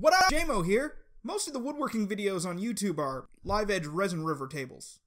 What up, JMO here? Most of the woodworking videos on YouTube are live edge resin river tables.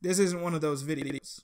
This isn't one of those videos.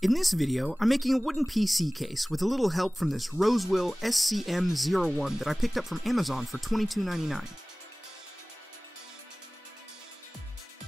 In this video, I'm making a wooden PC case with a little help from this Rosewill SCM01 that I picked up from Amazon for $22.99.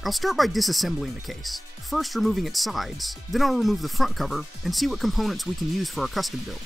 I'll start by disassembling the case, first removing its sides, then I'll remove the front cover and see what components we can use for our custom build.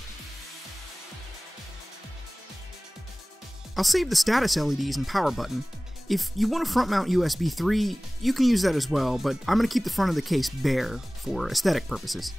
I'll save the status LEDs and power button. If you want to front mount USB 3, you can use that as well, but I'm going to keep the front of the case bare for aesthetic purposes.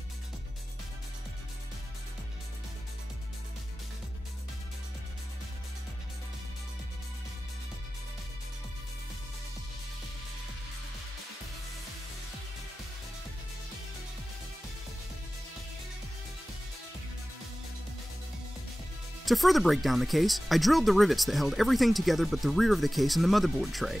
To further break down the case, I drilled the rivets that held everything together but the rear of the case and the motherboard tray.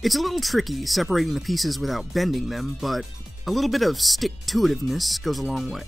It's a little tricky separating the pieces without bending them, but a little bit of stick-to-itiveness goes a long way.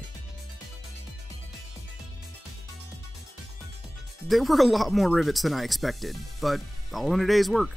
There were a lot more rivets than I expected, but all in a day's work.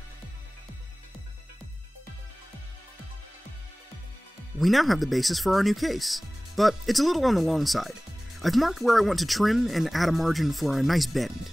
We now have the basis for our new case, but it's a little on the long side. I've marked where I want to trim and add a margin for a nice bend.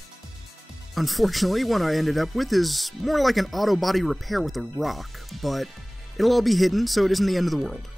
Unfortunately, what I ended up with is more like an auto body repair with a rock, but it'll all be hidden so it isn't the end of the world.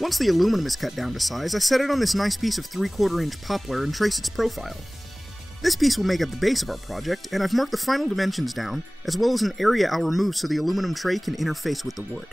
Once the aluminum is cut down to size, I set it on this nice piece of 3 quarter inch poplar and trace its profile. This piece will make up the base of our project, and I've marked the final dimensions down, as well as an area I'll remove so the aluminum tray can interface with the wood.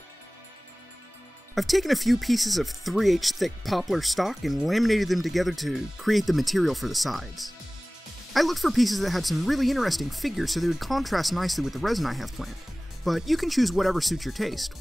I've taken a few pieces of 3H thick poplar stock and laminated them together to create the material for the sides. I looked for pieces that had some really interesting figures so they would contrast nicely with the resin I have planned, but you can choose whatever suits your taste.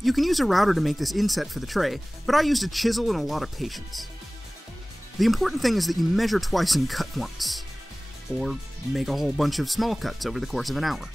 You can use a router to make this inset for the tray, but I used a chisel and a lot of patience. The important thing is that you measure twice and cut once, or make a whole bunch of small cuts over the course of an hour.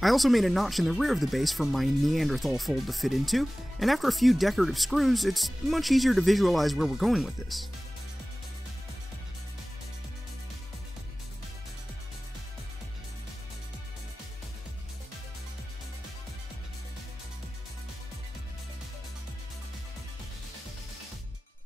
I also made a notch in the rear of the base for my Neanderthal fold to fit into, and after a few decorative screws, it's much easier to visualize where we're going with this.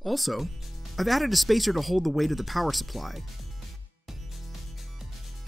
Also, I've added a spacer to hold the weight of the power supply.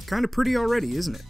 Kinda pretty already, isn't it?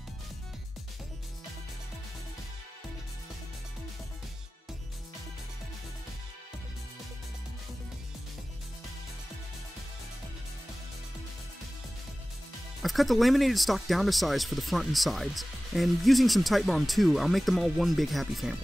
Cut the laminated stock down to size for the front and sides, and using some Titebond 2, I'll make them all one big happy family.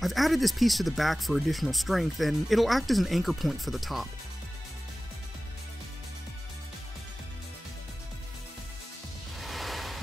I've added this piece to the back for additional strength, and it'll act as an anchor point for the top.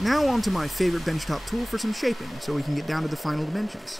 Now onto my favorite benchtop tool for some shaping, so we can get down to the final dimensions.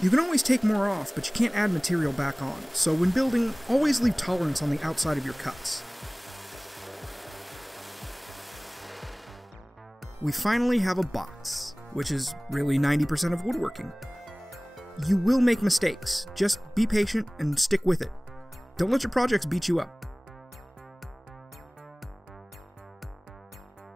You can always take more off, but you can't add material back on, so when building, always leave tolerance on the outside of your cuts. We finally have a box, which is really 90% of woodworking. You will make mistakes, just be patient and stick with it. Don't let your projects beat you up.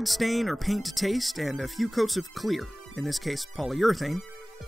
Add stain or paint to taste and a few coats of clear, in this case polyurethane,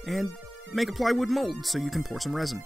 and make a plywood mold so you can pour some resin.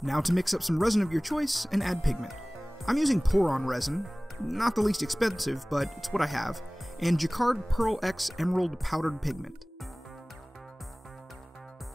Now to mix up some resin of your choice and add pigment. I'm using Pour-On resin, not the least expensive, but it's what I have, and Jacquard Pearl Ex Emerald Powdered Pigment.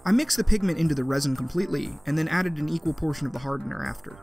I mixed the pigment into the resin completely, and then added an equal portion of the hardener after.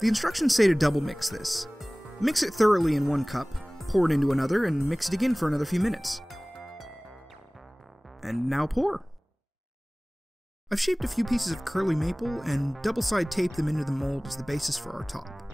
The instructions say to double mix this. Mix it thoroughly in one cup, pour it into another, and mix it again for another few minutes. And now pour. I've shaped a few pieces of curly maple and double side taped them into the mold as the basis for our top.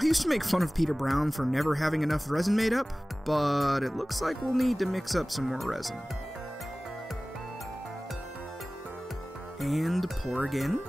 I used to make fun of Peter Brown for never having enough resin made up, but it looks like we'll need to mix up some more resin. And pour again.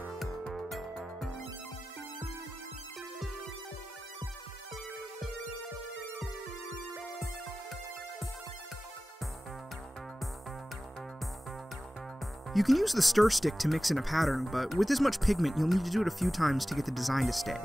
You can use the stir stick to mix in a pattern, but with this much pigment you'll need to do it a few times to get the design to stay.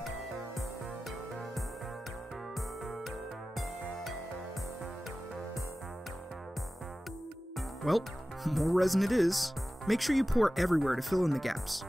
Well, more resin it is. Make sure you pour everywhere to fill in the gaps.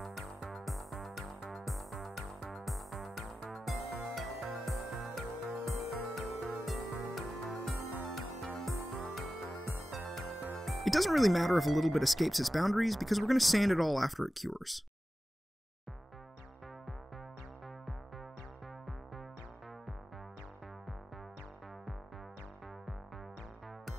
It doesn't really matter if a little bit escapes its boundaries because we're going to sand it all after it cures.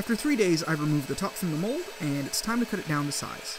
After three days, I've removed the top from the mold, and it's time to cut it down to size.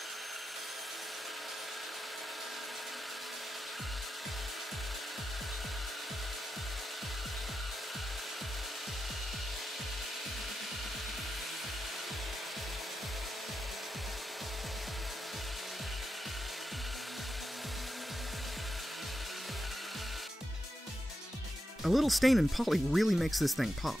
A little stain in poly really makes this thing pop.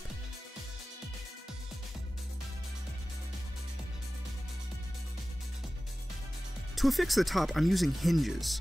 To affix the top, I'm using hinges.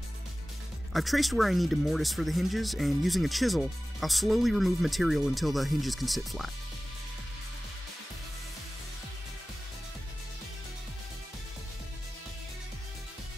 I've traced where I need to mortise for the hinges, and using a chisel, I'll slowly remove material until the hinges can sit flat.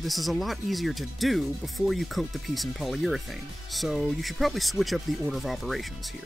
This is a lot easier to do before you coat the piece in polyurethane, so you should probably switch up the order of operations here.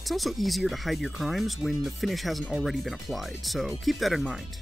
It's also easier to hide your crimes when the finish hasn't already been applied, so keep that in mind.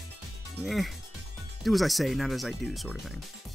Eh, do as I say, not as I do, sort of thing.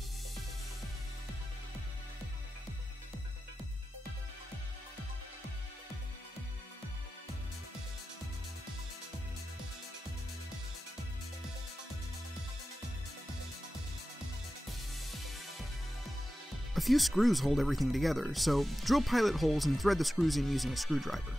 A few screws hold everything together, so drill pilot holes and thread the screws in using a screwdriver.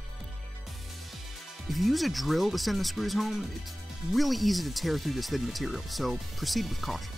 If you use a drill to send the screws home, it's really easy to tear through this thin material, so proceed with caution.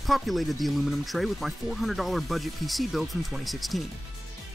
I've populated the aluminum tray with my $400 budget PC build from 2016.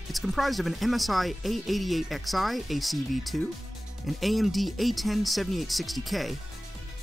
It's comprised of an MSI A88XI ACV2, an AMD A10 7860K,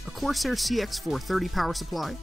a Corsair CX430 power supply,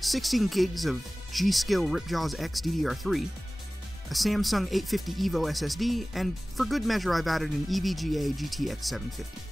16 gigs of G.Skill Ripjaws X DDR3, a Samsung 850 EVO SSD, and for good measure I've added an EVGA GTX 750.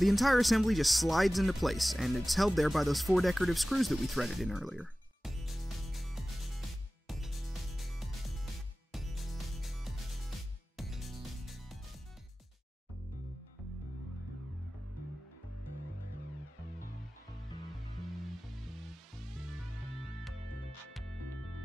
The entire assembly just slides into place, and it's held there by those four decorative screws that we threaded in earlier.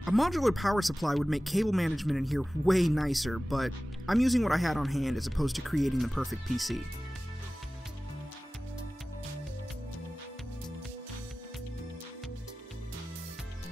A modular power supply would make cable management in here way nicer, but I'm using what I had on hand as opposed to creating the perfect PC.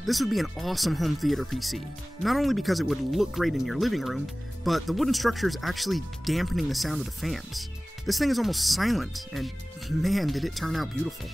This would be an awesome home theater PC, not only because it would look great in your living room, but the wooden structure is actually dampening the sound of the fans. This thing is almost silent, and man, did it turn out beautiful.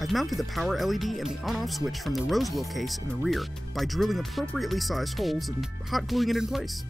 I've mounted the power LED and the on-off switch from the Rosewill case in the rear by drilling appropriately sized holes and hot gluing it in place.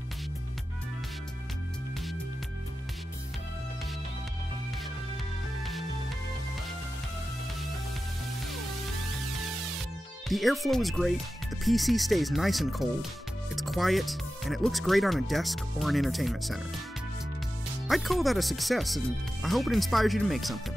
The airflow is great, the PC stays nice and cold, it's quiet, and it looks great on a desk or an entertainment center. I'd call that a success, and I hope it inspires you to make something.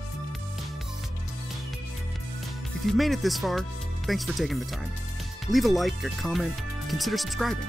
You've made it this far, thanks for taking the time. Leave a like, a comment, consider subscribing.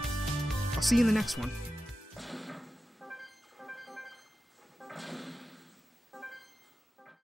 I'll see you in the next one.